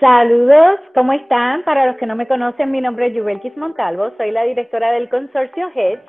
Saludos, ¿cómo están? Para los que no me conocen, mi nombre es Yubelkis Montalvo, soy la directora del consorcio HEDS,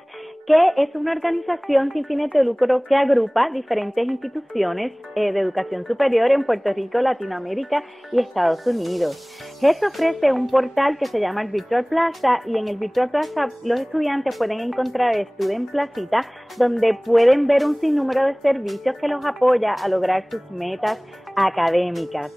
que es una organización sin fines de lucro que agrupa diferentes instituciones eh, de educación superior en Puerto Rico, Latinoamérica y Estados Unidos. HEDS ofrece un portal que se llama el Virtual Plaza y en el Virtual Plaza los estudiantes pueden encontrar Student Placita, donde pueden ver un sinnúmero de servicios que los apoya a lograr sus metas académicas.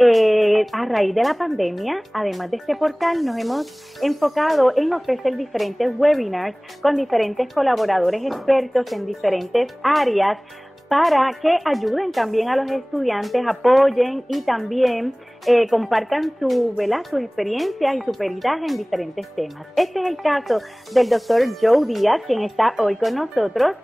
Eh, a raíz de la pandemia, además de este portal, nos hemos enfocado en ofrecer diferentes webinars con diferentes colaboradores expertos en diferentes áreas para que ayuden también a los estudiantes, apoyen y también eh, compartan su, sus experiencias y su peritaje en diferentes temas. Este es el caso del doctor Joe Díaz, quien está hoy con nosotros.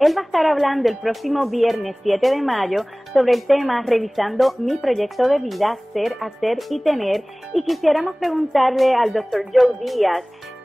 Él va a estar hablando el próximo viernes 7 de mayo sobre el tema revisando mi proyecto de vida, ser, hacer y tener. Y quisiéramos preguntarle al doctor Joe Díaz,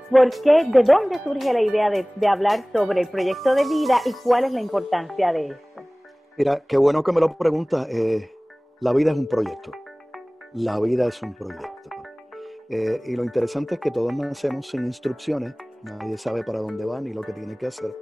¿Por qué? ¿De dónde surge la idea de, de, hablar sobre el proyecto de vida y cuál es la importancia de esto? Mira, qué bueno que me lo pregunta. Eh, la vida es un proyecto. La vida es un proyecto. Eh, y lo interesante es que todos nacemos sin instrucciones, nadie sabe para dónde va ni lo que tiene que hacer.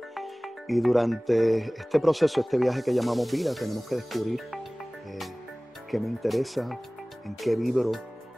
Y durante este proceso, este viaje que llamamos vida, tenemos que descubrir eh, qué me interesa, en qué vibro,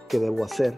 qué debo hacer.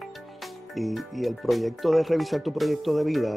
Y, el proyecto de revisar tu proyecto de vida,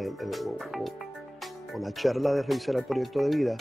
o la charla de revisar el proyecto de vida,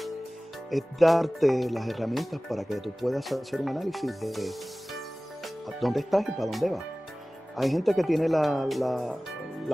es darte las herramientas para que tú puedas hacer un análisis de dónde estás y para dónde vas. Hay gente que tiene la,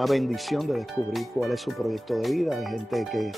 bendición de descubrir cuál es su proyecto de vida, hay gente que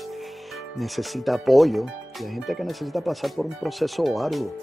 necesita apoyo y hay gente que necesita pasar por un proceso arduo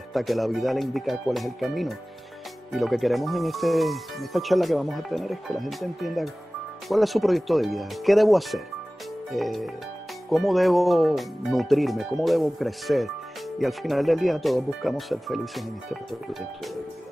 hasta que la vida le indica cuál es el camino. Y lo que queremos en, este, en esta charla que vamos a tener es que la gente entienda cuál es su proyecto de vida, qué debo hacer. Eh, cómo debo nutrirme, cómo debo crecer. Y al final del día todos buscamos ser felices en este proyecto de vida.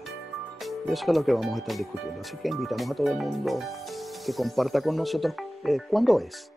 Y eso es lo que vamos a estar discutiendo. Así que invitamos a todo el mundo que comparta con nosotros. Eh, ¿Cuándo es?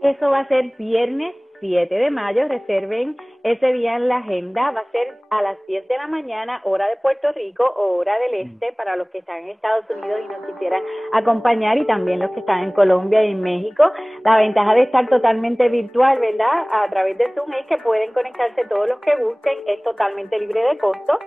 Eso va a ser viernes 7 de mayo. Reserven ese día en la agenda. Va a ser a las 10 de la mañana, hora de Puerto Rico o hora del mm. este para los que están en Estados Unidos y nos quisieran acompañar y también los que están en Colombia y en México. La ventaja de estar totalmente virtual, ¿verdad? A través de Zoom es que pueden conectarse todos los que gusten. Es totalmente libre de costo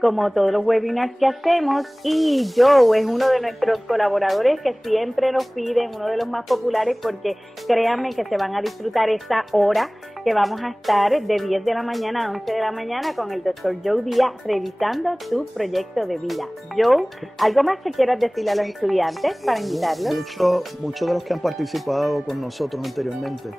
como todos los webinars que hacemos. Y Joe es uno de nuestros colaboradores que siempre nos piden, uno de los más populares, porque créanme que se van a disfrutar esta hora que vamos a estar de 10 de la mañana a 11 de la mañana con el doctor Joe Díaz revisando tu proyecto de vida. Joe, ¿algo más que quieras decirle a los estudiantes para invitarlos? Muchos mucho de los que han participado con nosotros anteriormente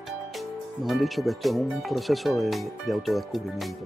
nos han dicho que esto es un proceso de, de autodescubrimiento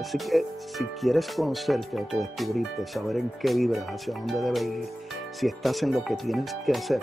Así que si quieres conocerte, autodescubrirte, saber en qué vibras, hacia dónde debes ir, si estás en lo que tienes que hacer,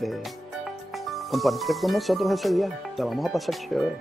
eh, comparte con nosotros ese día, te vamos a pasar chévere.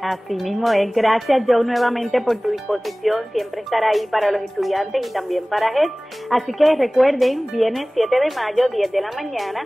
Así mismo es. Gracias, Joe, nuevamente por tu disposición, siempre estar ahí para los estudiantes y también para GES. Así que recuerden, viene 7 de mayo, 10 de la mañana,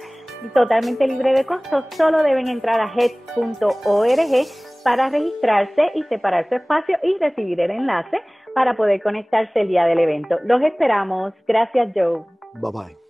totalmente libre de costo. Solo deben entrar a GES.org para registrarse y separar su espacio y recibir el enlace para poder conectarse el día del evento. Los esperamos. Gracias, Joe. Bye bye.